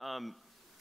Um,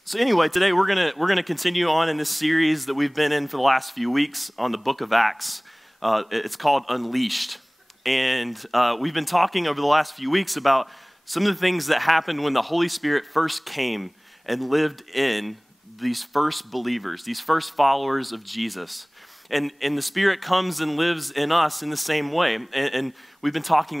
so anyway, today we're gonna we're gonna continue on in this series that we've been in for the last few weeks on the Book of Acts. Uh, it's called Unleashed, and uh, we've been talking over the last few weeks about some of the things that happened when the Holy Spirit first came and lived in these first believers, these first followers of Jesus. And, and the Spirit comes and lives in us in the same way. And, and we've been talking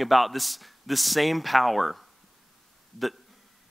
about this, this same power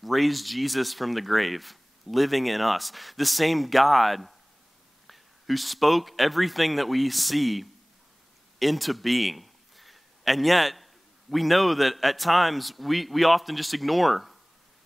raised Jesus from the grave, living in us. The same God who spoke everything that we see into being. And yet, we know that at times we, we often just ignore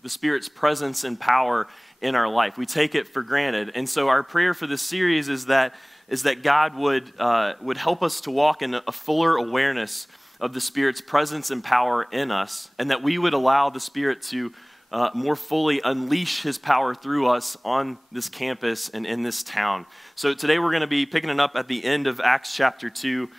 the Spirit's presence and power in our life. We take it for granted. And so, our prayer for this series is that, is that God would, uh, would help us to walk in a fuller awareness of the Spirit's presence and power in us, and that we would allow the Spirit to uh, more fully unleash his power through us on this campus and in this town. So today we're going to be picking it up at the end of Acts chapter 2,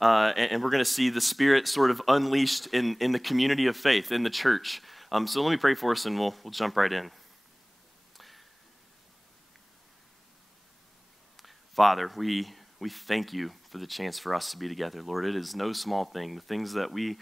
uh, and, and, we're going to see the Spirit sort of unleashed in, in the community of faith, in the church. Um, so let me pray for us and we'll, we'll jump right in. Father, we, we thank you for the chance for us to be together. Lord, it is no small thing. The things that we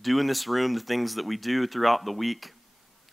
do in this room, the things that we do throughout the week,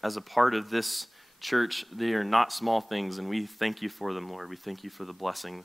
as a part of this church, they are not small things, and we thank you for them, Lord. We thank you for the blessing.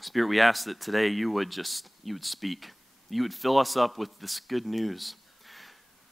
Spirit, we ask that today you would just, you would speak. You would fill us up with this good news,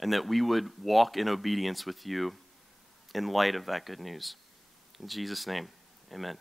and that we would walk in obedience with you in light of that good news. In Jesus' name, amen.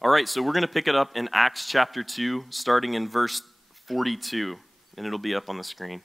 All right, so we're going to pick it up in Acts chapter 2, starting in verse 42, and it'll be up on the screen.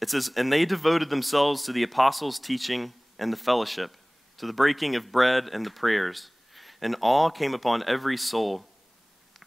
It says, And they devoted themselves to the apostles' teaching and the fellowship, to the breaking of bread and the prayers. And awe came upon every soul.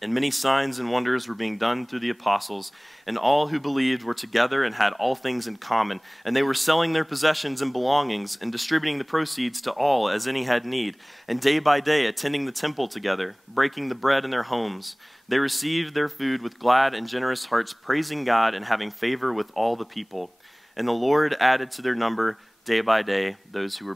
And many signs and wonders were being done through the apostles, and all who believed were together and had all things in common. And they were selling their possessions and belongings and distributing the proceeds to all as any had need. And day by day, attending the temple together, breaking the bread in their homes, they received their food with glad and generous hearts, praising God and having favor with all the people. And the Lord added to their number day by day those who were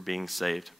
being saved.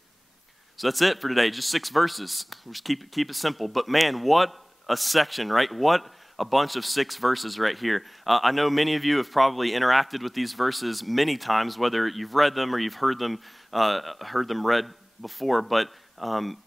So that's it for today. Just six verses. Just keep it, keep it simple. But man, what a section, right? What a bunch of six verses right here. Uh, I know many of you have probably interacted with these verses many times, whether you've read them or you've heard them, uh, heard them read before, but um,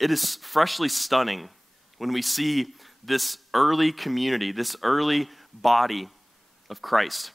it is freshly stunning when we see this early community, this early body of Christ.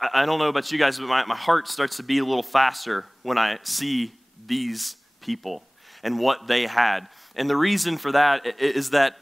I, don't know about you guys, but my, my heart starts to beat a little faster when I see these people and what they had. And the reason for that is that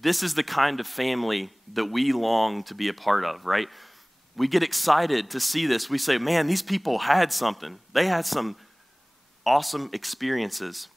this is the kind of family that we long to be a part of, right? We get excited to see this. We say, man, these people had something. They had some awesome experiences.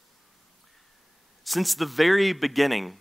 Since the very beginning,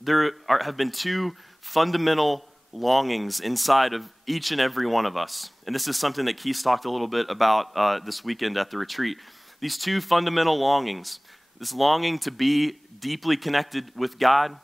there are, have been two fundamental longings inside of each and every one of us. And this is something that Keith talked a little bit about uh, this weekend at the retreat. These two fundamental longings this longing to be deeply connected with God,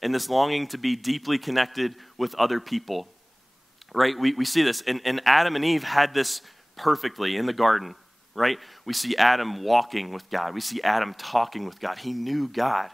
and this longing to be deeply connected with other people. Right? We, we see this. And, and Adam and Eve had this perfectly in the garden, right? We see Adam walking with God, we see Adam talking with God. He knew God.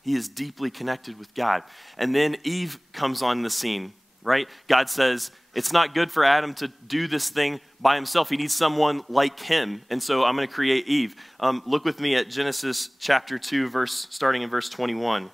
He is deeply connected with God. And then Eve comes on the scene, right? God says, It's not good for Adam to do this thing by himself. He needs someone like him. And so I'm going to create Eve. Um, look with me at Genesis chapter 2, verse, starting in verse 21.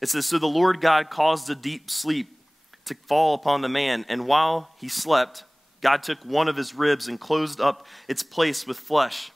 It says, So the Lord God caused a deep sleep to fall upon the man, and while he slept, God took one of his ribs and closed up its place with flesh.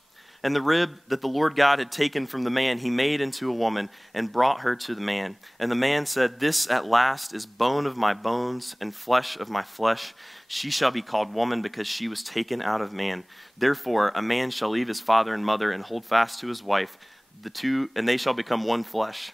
And the rib that the Lord God had taken from the man, he made into a woman and brought her to the man. And the man said, This at last is bone of my bones and flesh of my flesh. She shall be called woman because she was taken out of man. Therefore, a man shall leave his father and mother and hold fast to his wife, the two, and they shall become one flesh.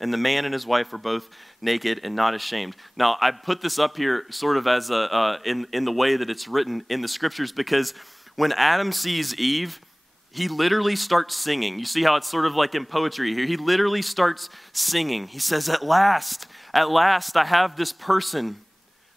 And the man and his wife were both naked and not ashamed. Now, I put this up here sort of as a, uh, in, in the way that it's written in the scriptures because when Adam sees Eve, he literally starts singing. You see how it's sort of like in poetry here. He literally starts singing. He says, At last, at last, I have this person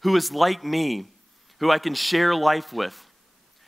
who is like me, who I can share life with.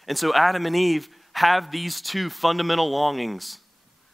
And so Adam and Eve have these two fundamental longings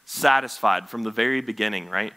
satisfied from the very beginning, right?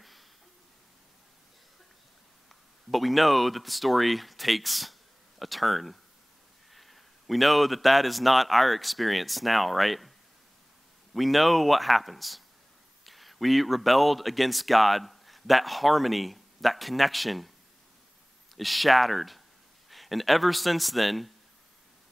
But we know that the story takes a turn. We know that that is not our experience now, right? We know what happens. We rebelled against God. That harmony, that connection is shattered. And ever since then,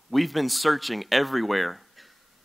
we've been searching everywhere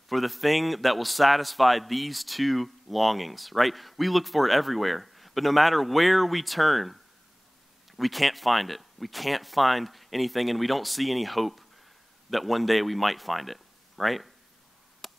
for the thing that will satisfy these two longings, right? We look for it everywhere. But no matter where we turn, we can't find it. We can't find anything, and we don't see any hope that one day we might find it, right?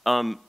Um,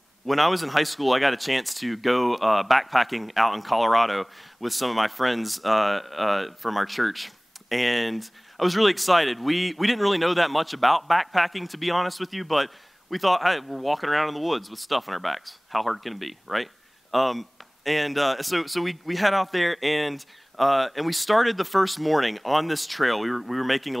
when I was in high school, I got a chance to go uh, backpacking out in Colorado with some of my friends uh, uh, from our church. And I was really excited. We, we didn't really know that much about backpacking, to be honest with you, but we thought, hey, we're walking around in the woods with stuff on our backs. How hard can it be, right? Um, and uh, so, so we, we head out there, and, uh, and we started the first morning on this trail. We were, we were making a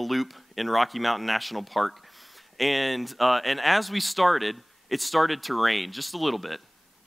loop in Rocky Mountain National Park. And, uh, and as we started, it started to rain just a little bit,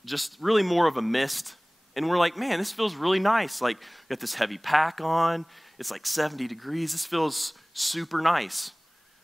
just really more of a mist. And we're like, man, this feels really nice. Like, got this heavy pack on. It's like 70 degrees. This feels super nice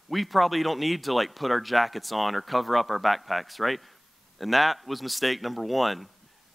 we probably don't need to like put our jackets on or cover up our backpacks, right? And that was mistake number one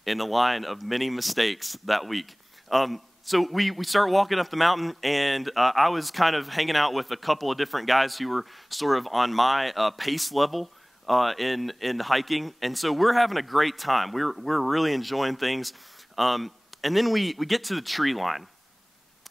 in the line of many mistakes that week. Um, so we, we start walking up the mountain, and uh, I was kind of hanging out with a couple of different guys who were sort of on my uh, pace level uh, in, in hiking. And so we're having a great time. We're, we're really enjoying things. Um, and then we, we get to the tree line.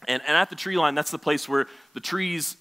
And, and at the tree line, that's the place where the trees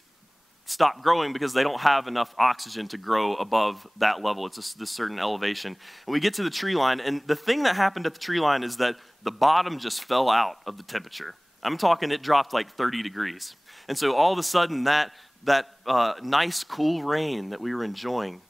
stop growing because they don't have enough oxygen to grow above that level. It's this certain elevation. And we get to the tree line, and the thing that happened at the tree line is that the bottom just fell out of the temperature. I'm talking it dropped like 30 degrees. And so all of a sudden, that, that uh, nice, cool rain that we were enjoying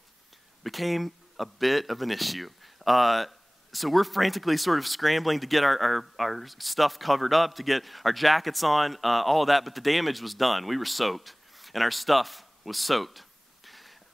became a bit of an issue. Uh, so we're frantically sort of scrambling to get our, our, our, stuff covered up, to get our jackets on, uh, all of that, but the damage was done. We were soaked and our stuff was soaked.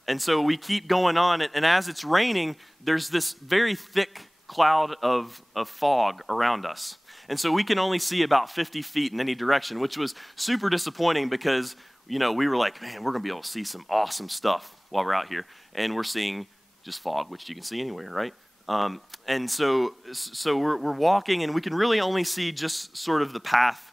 And so we keep going on, and as it's raining, there's this very thick cloud of, of fog around us. And so we can only see about 50 feet in any direction, which was super disappointing because, you know, we were like, man, we're going to be able to see some awesome stuff while we're out here. And we're seeing just fog, which you can see anywhere, right? Um, and so, so we're, we're walking, and we can really only see just sort of the path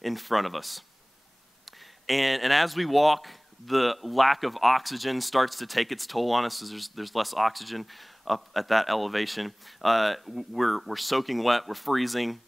in front of us. And, and as we walk, the lack of oxygen starts to take its toll on us. There's, there's less oxygen up at that elevation. Uh, we're, we're soaking wet, we're freezing.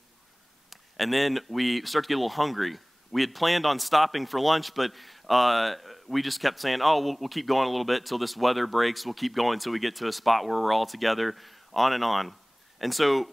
And then we start to get a little hungry. We had planned on stopping for lunch, but uh, we just kept saying, oh, we'll, we'll, keep going a little bit till this weather breaks. We'll keep going until we get to a spot where we're all together, on and on. And so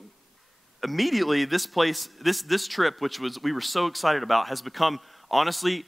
immediately, this place, this, this trip, which was we were so excited about, has become honestly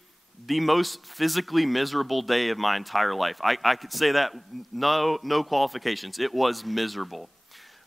the most physically miserable day of my entire life. I, I could say that, no, no qualifications. It was miserable.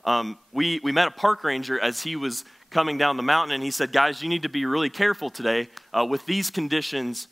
Um, we, we met a park ranger as he was coming down the mountain, and he said, Guys, you need to be really careful today. Uh, with these conditions,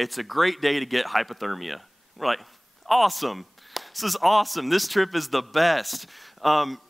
it's a great day to get hypothermia. We're like, Awesome. This is awesome. This trip is the best. Um,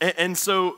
and, and so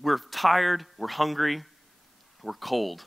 we're tired, we're hungry, we're cold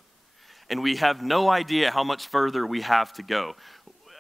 and we have no idea how much further we have to go.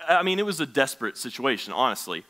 I mean, it was a desperate situation, honestly.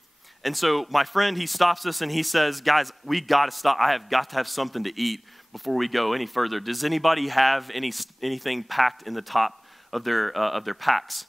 And so my friend, he stops us and he says, Guys, we got to stop. I have got to have something to eat before we go any further. Does anybody have any, anything packed in the top of their, uh, of their packs?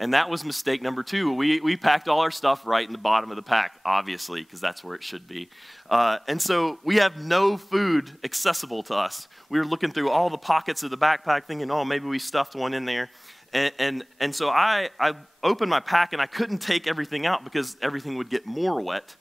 And that was mistake number two. We, we packed all our stuff right in the bottom of the pack, obviously, because that's where it should be. Uh, and so we have no food accessible to us. We were looking through all the pockets of the backpack thinking, oh, maybe we stuffed one in there. And, and, and so I, I opened my pack and I couldn't take everything out because everything would get more wet.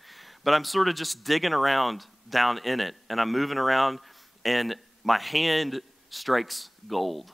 But I'm sort of just digging around down in it. And I'm moving around and my hand strikes gold.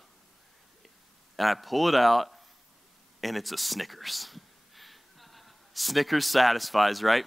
And I pull it out and it's a Snickers. Snickers satisfies, right?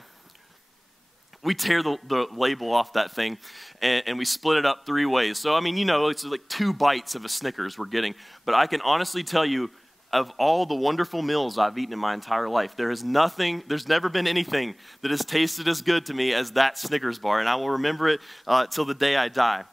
We tear the, the label off that thing and, and, we split it up three ways. So, I mean, you know, it's like two bites of a Snickers we're getting. But I can honestly tell you, of all the wonderful meals I've eaten in my entire life, there is nothing, there's never been anything that has tasted as good to me as that Snickers bar, and I will remember it uh, till the day I die.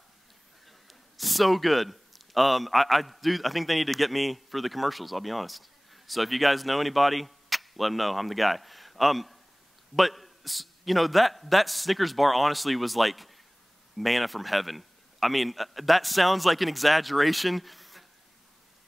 So good. Um, I, I, do, I think they need to get me for the commercials, I'll be honest. So if you guys know anybody, let them know I'm the guy. Um, but, you know, that, that Snickers bar honestly was like manna from heaven. I mean, uh, that sounds like an exaggeration.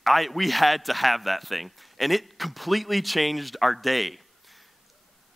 I, we had to have that thing. And it completely changed our day.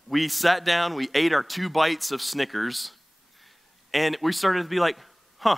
We sat down, we ate our two bites of Snickers, and we started to be like, huh,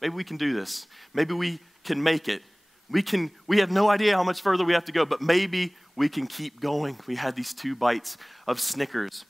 maybe we can do this. Maybe we can make it. We, can, we have no idea how much further we have to go, but maybe we can keep going. We had these two bites of Snickers.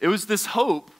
It was this hope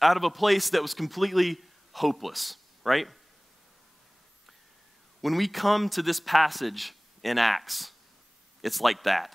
out of a place that was completely hopeless, right? When we come to this passage in Acts, it's like that.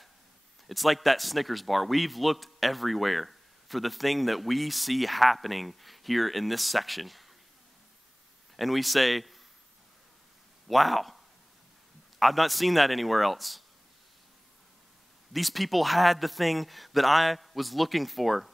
It's like that Snickers bar. We've looked everywhere for the thing that we see happening here in this section. And we say, wow, I've not seen that anywhere else. These people had the thing that I was looking for.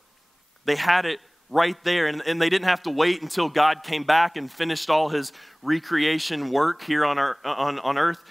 They had it right there. And, and they didn't have to wait until God came back and finished all his recreation work here on, our, on, on earth.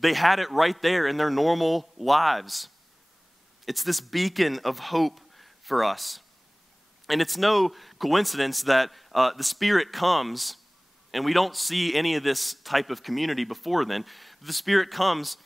They had it right there in their normal lives. It's this beacon of hope for us. And it's no coincidence that uh, the Spirit comes, and we don't see any of this type of community before then. The Spirit comes,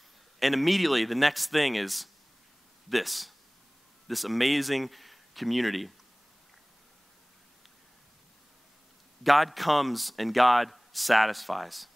and immediately the next thing is this this amazing community. God comes and God satisfies.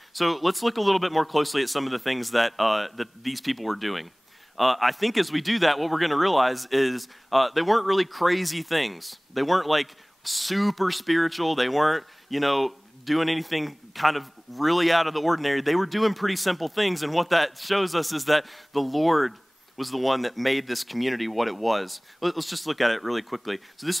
So let's look a little bit more closely at some of the things that, uh, that these people were doing. Uh, I think as we do that, what we're going to realize is uh, they weren't really crazy things. They weren't like super spiritual. They weren't, you know, doing anything kind of really out of the ordinary. They were doing pretty simple things. And what that shows us is that the Lord was the one that made this community what it was. Let's just look at it really quickly. So, this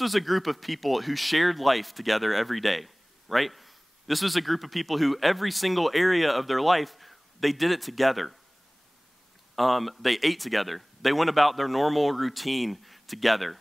was a group of people who shared life together every day, right? This was a group of people who, every single area of their life, they did it together. Um, they ate together. They went about their normal routine together.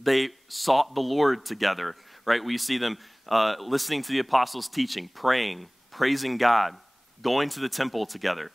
They sought the Lord together, right? We see them uh, listening to the apostles' teaching, praying, praising God, going to the temple together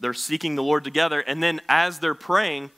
they're seeking the Lord together. And then as they're praying,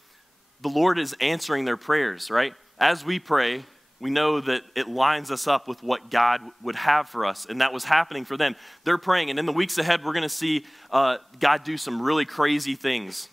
the Lord is answering their prayers, right? As we pray, we know that it lines us up with what God would have for us. And that was happening for them. They're praying. And in the weeks ahead, we're going to see uh, God do some really crazy things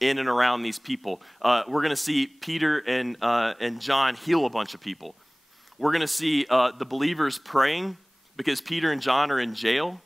in and around these people. Uh, we're going to see Peter and, uh, and John heal a bunch of people. We're going to see uh, the believers praying because Peter and John are in jail.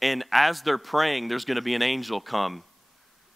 And as they're praying, there's going to be an angel come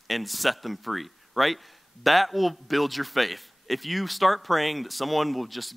and set them free, right? That will build your faith. If you start praying that someone will just,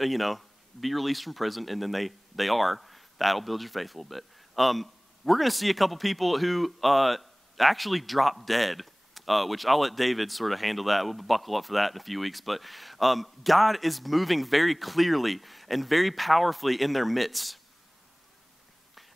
uh, you know, be released from prison, and then they, they are, that'll build your faith a little bit. Um, we're going to see a couple people who uh, actually drop dead, uh, which I'll let David sort of handle that. We'll buckle up for that in a few weeks. But um, God is moving very clearly and very powerfully in their midst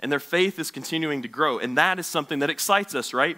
and their faith is continuing to grow. And that is something that excites us, right?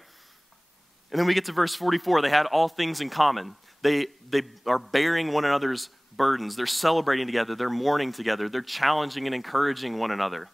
And then we get to verse 44 they had all things in common. They, they are bearing one another's burdens, they're celebrating together, they're mourning together, they're challenging and encouraging one another.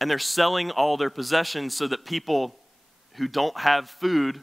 And they're selling all their possessions so that people who don't have food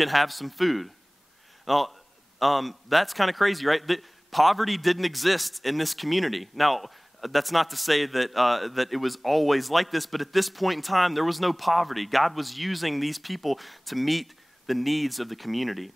can have some food. Now, um, that's kind of crazy, right? The, poverty didn't exist in this community. Now, that's not to say that, uh, that it was always like this, but at this point in time, there was no poverty. God was using these people to meet the needs of the community.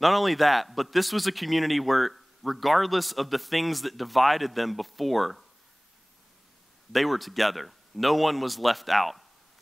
Not only that, but this was a community where, regardless of the things that divided them before, they were together. No one was left out.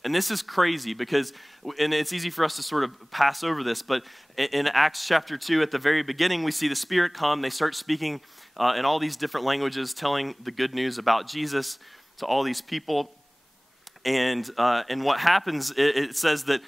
And this is crazy because, and it's easy for us to sort of pass over this, but in Acts chapter 2, at the very beginning, we see the Spirit come. They start speaking uh, in all these different languages, telling the good news about Jesus to all these people. And, uh, and what happens, it, it says that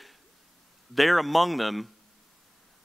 there among them,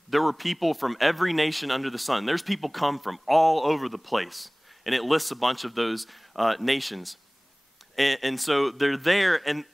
there were people from every nation under the sun. There's people come from all over the place. And it lists a bunch of those uh, nations. And, and, so they're there, and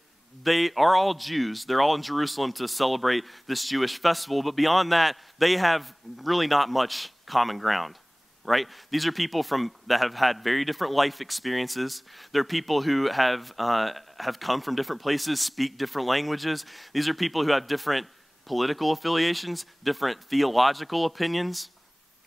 they are all Jews. They're all in Jerusalem to celebrate this Jewish festival, but beyond that, they have really not much common ground right? These are people from, that have had very different life experiences. They're people who have, uh, have come from different places, speak different languages. These are people who have different political affiliations, different theological opinions.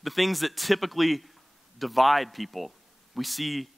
The things that typically divide people, we see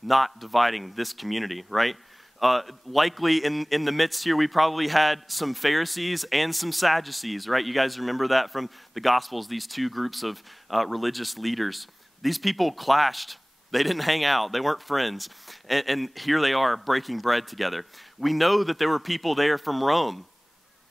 not dividing this community, right? Uh, likely in, in the midst here, we probably had some Pharisees and some Sadducees, right? You guys remember that from the Gospels, these two groups of uh, religious leaders. These people clashed. They didn't hang out, they weren't friends. And, and here they are breaking bread together. We know that there were people there from Rome,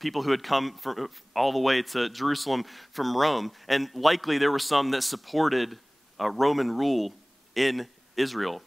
people who had come from, all the way to Jerusalem from Rome. And likely there were some that supported uh, Roman rule in Israel.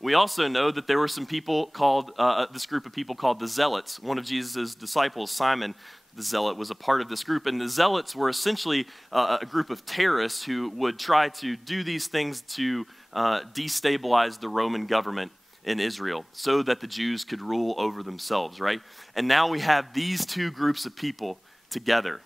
We also know that there were some people called, uh, uh, this group of people called the Zealots. One of Jesus' disciples, Simon the Zealot, was a part of this group. And the Zealots were essentially uh, a group of terrorists who would try to do these things to uh, destabilize the Roman government in Israel so that the Jews could rule over themselves, right? And now we have these two groups of people together.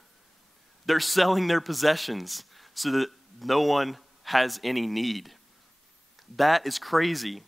They're selling their possessions so that no one has any need. That is crazy.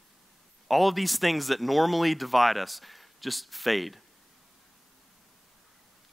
All of these things that normally divide us just fade.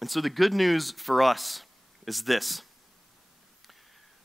And so the good news for us is this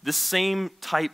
this same type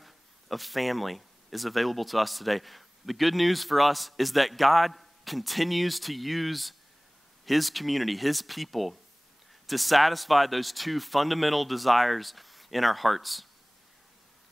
of family is available to us today. The good news for us is that God continues to use his community, his people, to satisfy those two fundamental desires in our hearts.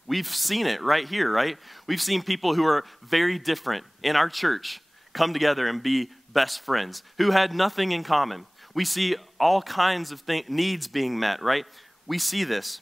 We've seen it right here, right? We've seen people who are very different in our church come together and be best friends who had nothing in common. We see all kinds of needs being met, right? We see this.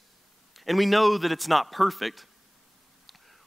And we know that it's not perfect.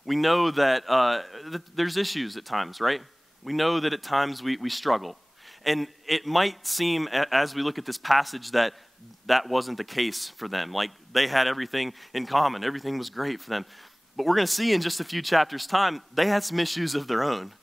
We know that, uh, that there's issues at times, right? We know that at times we, we struggle. And it might seem, as we look at this passage, that that wasn't the case for them. Like they had everything in common, everything was great for them. But we're going to see in just a few chapters' time, they had some issues of their own.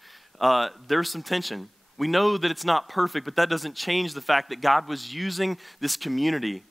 Uh, there's some tension. We know that it's not perfect, but that doesn't change the fact that God was using this community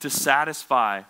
to satisfy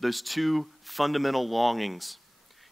those two fundamental longings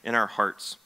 in our hearts.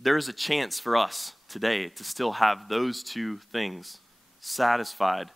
There is a chance for us today to still have those two things satisfied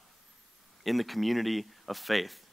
in the community of faith.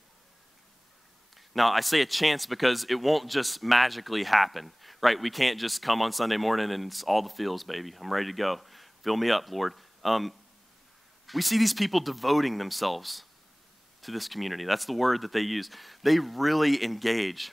Now, I say a chance because it won't just magically happen, right? We can't just come on Sunday morning and it's all the feels, baby. I'm ready to go. Fill me up, Lord. Um, we see these people devoting themselves to this community. That's the word that they use. They really engage.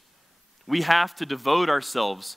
We have to devote ourselves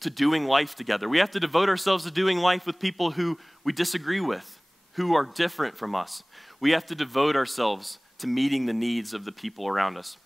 to doing life together. We have to devote ourselves to doing life with people who we disagree with, who are different from us. We have to devote ourselves to meeting the needs of the people around us.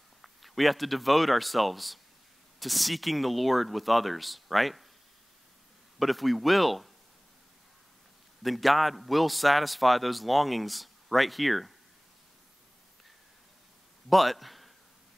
We have to devote ourselves to seeking the Lord with others, right? But if we will, then God will satisfy those longings right here. But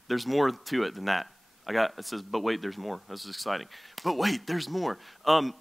there's more to it than that. I got it says, but wait, there's more. This is exciting. But wait, there's more. Um,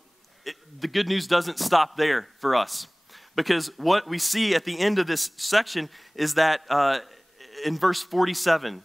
it, the good news doesn't stop there for us. Because what we see at the end of this section is that uh, in verse 47,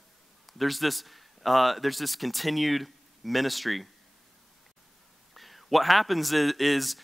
there's this, uh, there's this continued ministry. What happens is, is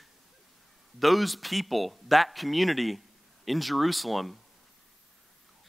those people, that community in Jerusalem,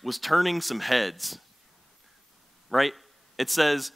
was turning some heads. Right? It says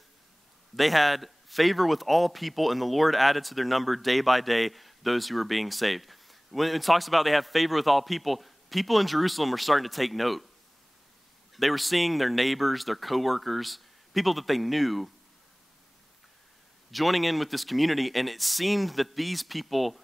they had favor with all people, and the Lord added to their number day by day those who were being saved when it talks about they have favor with all people, people in Jerusalem were starting to take note. They were seeing their neighbors, their coworkers, people that they knew joining in with this community, and it seemed that these people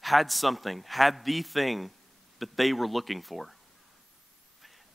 had something, had the thing that they were looking for.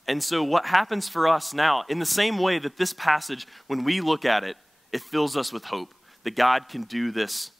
And so, what happens for us now, in the same way that this passage, when we look at it, it fills us with hope that God can do this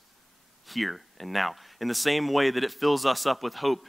here and now in the same way that it fills us up with hope,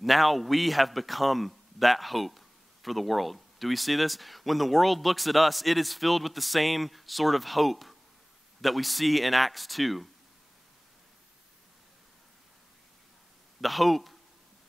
now we have become that hope for the world. Do we see this? When the world looks at us, it is filled with the same sort of hope that we see in Acts 2. The hope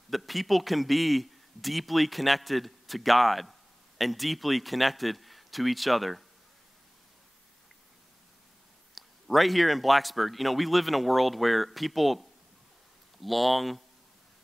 that people can be deeply connected to God and deeply connected to each other. Right here in Blacksburg, you know, we live in a world where people long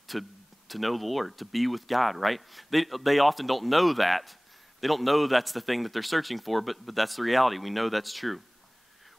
to, to know the Lord, to be with God, right? They, they often don't know that. They don't know that's the thing that they're searching for, but, but that's the reality. We know that's true.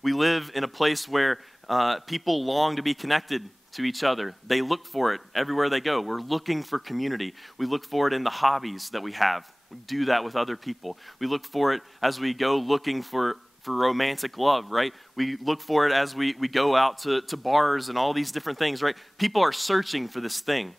We live in a place where uh, people long to be connected to each other. They look for it everywhere they go. We're looking for community. We look for it in the hobbies that we have. We do that with other people. We look for it as we go looking for, for romantic love, right? We look for it as we, we go out to, to bars and all these different things, right? People are searching for this thing.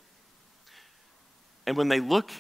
And when they look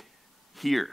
here,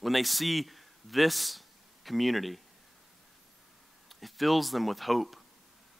when they see this community, it fills them with hope.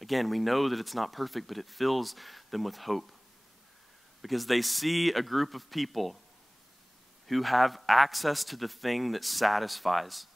Again, we know that it's not perfect, but it fills them with hope. Because they see a group of people who have access to the thing that satisfies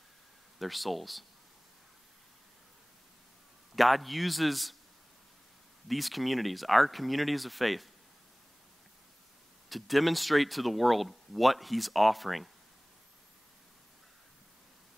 their souls. God uses these communities, our communities of faith, to demonstrate to the world what He's offering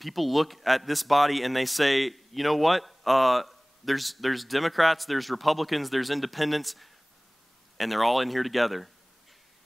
people look at this body and they say, you know what? Uh, there's, there's Democrats, there's Republicans, there's independents, and they're all in here together,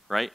right?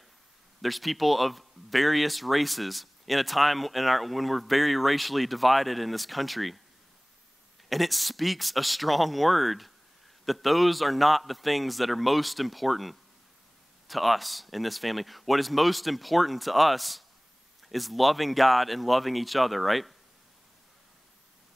There's people of various races in a time in our, when we're very racially divided in this country. And it speaks a strong word that those are not the things that are most important to us in this family. What is most important to us is loving God and loving each other, right?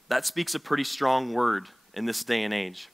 That speaks a pretty strong word in this day and age.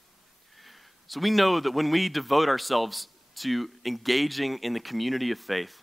So we know that when we devote ourselves to engaging in the community of faith,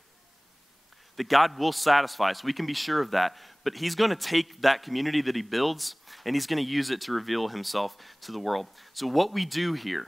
that God will satisfy us. We can be sure of that. But He's going to take that community that He builds and He's going to use it to reveal Himself to the world. So, what we do here,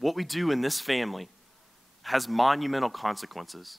what we do in this family, has monumental consequences,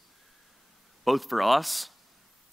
both for us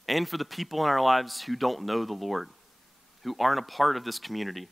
and for the people in our lives who don't know the Lord, who aren't a part of this community.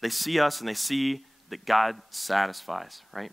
They see us and they see that God satisfies, right?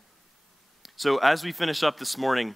So, as we finish up this morning,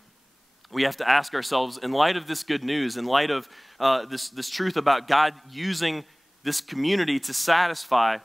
we have to ask ourselves, in light of this good news, in light of uh, this, this truth about God using this community to satisfy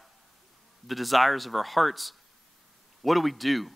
the desires of our hearts, what do we do?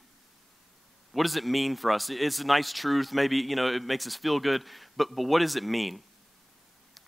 What does it mean for us? It's a nice truth. Maybe, you know, it makes us feel good. But, but what does it mean?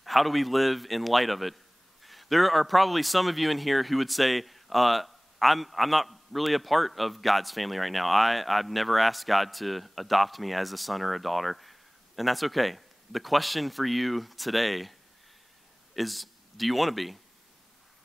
How do we live in light of it? There are probably some of you in here who would say, uh, I'm, I'm not really a part of God's family right now. I, I've never asked God to adopt me as a son or a daughter. And that's okay. The question for you today is do you want to be?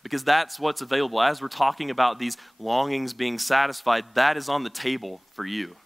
because that's what's available. As we're talking about these longings being satisfied, that is on the table for you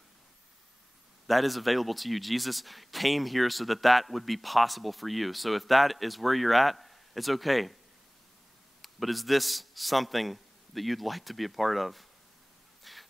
that is available to you. Jesus came here so that that would be possible for you. So if that is where you're at, it's okay. But is this something that you'd like to be a part of?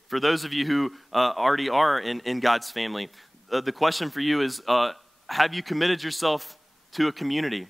For those of you who uh, already are in, in God's family, uh, the question for you is uh, Have you committed yourself to a community?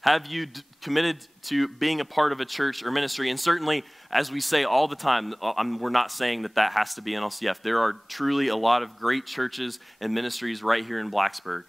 Have you d- committed to being a part of a church or ministry? And certainly, as we say all the time, uh, I'm, we're not saying that that has to be NLCF. There are truly a lot of great churches and ministries right here in Blacksburg.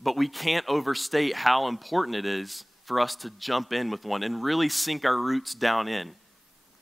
But we can't overstate how important it is for us to jump in with one and really sink our roots down in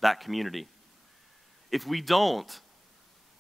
that community. If we don't,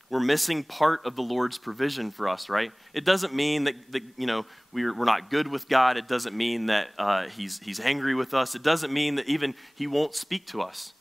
we're missing part of the Lord's provision for us, right? It doesn't mean that, that you know, we're, we're not good with God. It doesn't mean that uh, he's, he's angry with us. It doesn't mean that even He won't speak to us.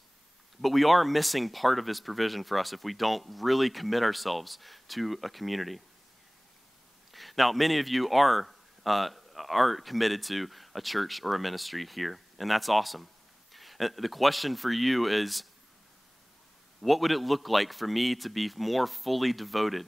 But we are missing part of His provision for us if we don't really commit ourselves to a community. Now, many of you are, uh, are committed to a church or a ministry here, and that's awesome. And the question for you is what would it look like for me to be more fully devoted?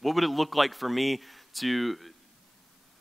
What would it look like for me to,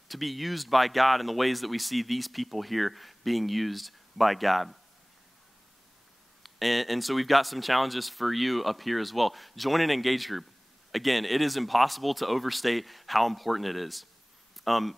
to be used by God in the ways that we see these people here being used by God? And, and so we've got some challenges for you up here as well. Join an engage group. Again, it is impossible to overstate how important it is. Um,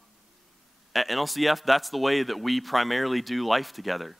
at NLCF, that's the way that we primarily do life together,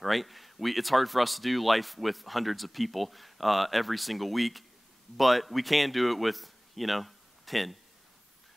right? We, it's hard for us to do life with hundreds of people uh, every single week. but we can do it with, you know, 10.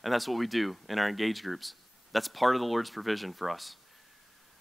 And that's what we do in our engage groups. That's part of the Lord's provision for us.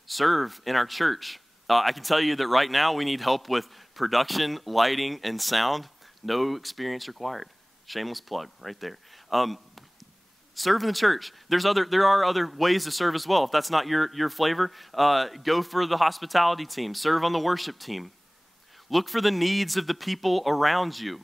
Serve in our church. Uh, I can tell you that right now we need help with production, lighting, and sound. No experience required. Shameless plug right there. Um, serve in the church. There's other, there are other ways to serve as well. If that's not your, your flavor, uh, go for the hospitality team, serve on the worship team. Look for the needs of the people around you,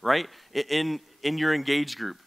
right? In, in your engage group,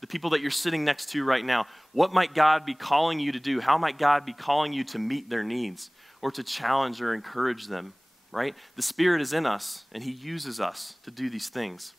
the people that you're sitting next to right now. What might God be calling you to do? How might God be calling you to meet their needs or to challenge or encourage them, right? The Spirit is in us, and He uses us to do these things.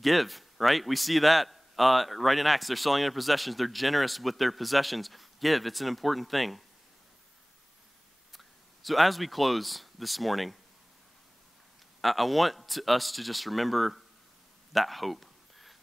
Give, right? We see that uh, right in Acts. They're selling their possessions, they're generous with their possessions. Give, it's an important thing. So, as we close this morning, I, I want to, us to just remember that hope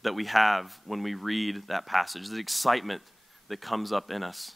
that we have when we read that passage, the excitement that comes up in us.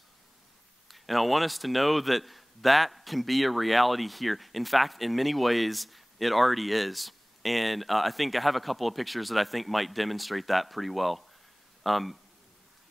And I want us to know that that can be a reality here. In fact, in many ways, it already is. And uh, I think I have a couple of pictures that I think might demonstrate that pretty well. Um,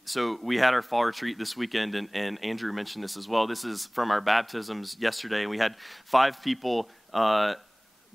so we had our fall retreat this weekend, and, and, Andrew mentioned this as well. This is from our baptisms yesterday, and we had five people uh,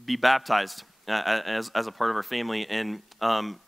be baptized uh, as, as a part of our family. And um,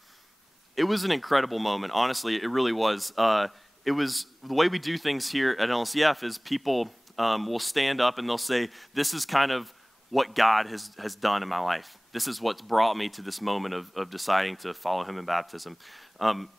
it was an incredible moment. Honestly, it really was. Uh, it was the way we do things here at LCF is people um, will stand up and they'll say, "This is kind of what God has, has done in my life. This is what's brought me to this moment of, of deciding to follow Him in baptism." Um,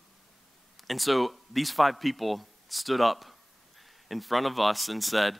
and so these five people stood up in front of us and said,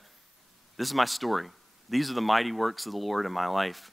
This is my story. These are the mighty works of the Lord in my life.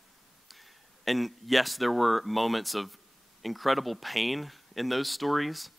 And yes, there were moments of incredible pain in those stories.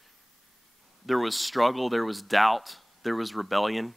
There was struggle, there was doubt, there was rebellion.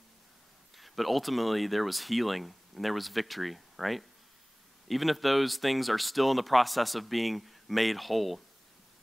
But ultimately, there was healing and there was victory, right? Even if those things are still in the process of being made whole.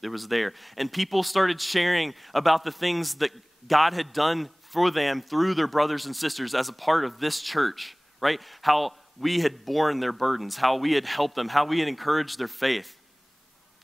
It was there. And people started sharing about the things that God had done for them through their brothers and sisters as a part of this church, right? How we had borne their burdens, how we had helped them, how we had encouraged their faith.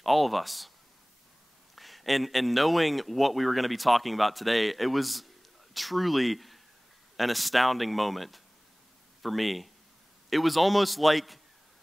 All of us. And, and knowing what we were going to be talking about today, it was truly an astounding moment for me. It was almost like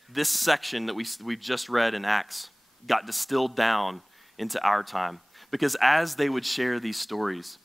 this section that we, we've just read in Acts got distilled down into our time. Because as they would share these stories,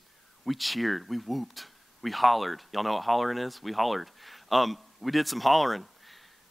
we cheered, we whooped, we hollered. Y'all know what hollering is? We hollered. Um, we did some hollering.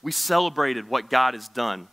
We celebrated what God has done.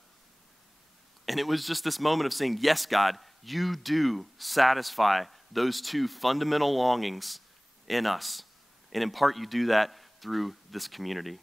And it was just this moment of saying, Yes, God, you do satisfy those two fundamental longings in us. And in part, you do that through this community.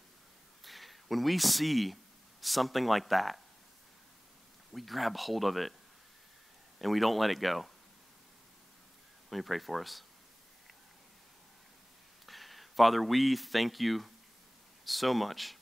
When we see something like that, we grab hold of it and we don't let it go. Let me pray for us. Father, we thank you so much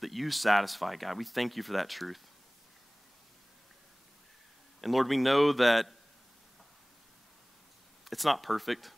that you satisfy, God. We thank you for that truth. And Lord, we know that it's not perfect.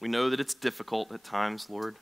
We know that it's difficult at times, Lord.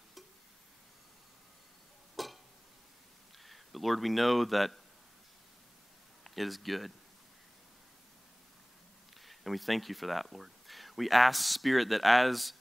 But Lord, we know that it is good. And we thank you for that, Lord. We ask, Spirit, that as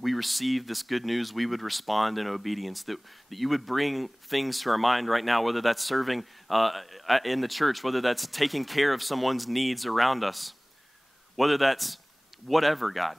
we receive this good news, we would respond in obedience, that, that you would bring things to our mind right now, whether that's serving uh, in the church, whether that's taking care of someone's needs around us, whether that's whatever, God,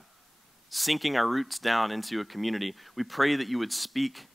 sinking our roots down into a community. We pray that you would speak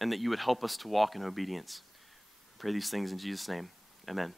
and that you would help us to walk in obedience. Pray these things in Jesus' name. Amen.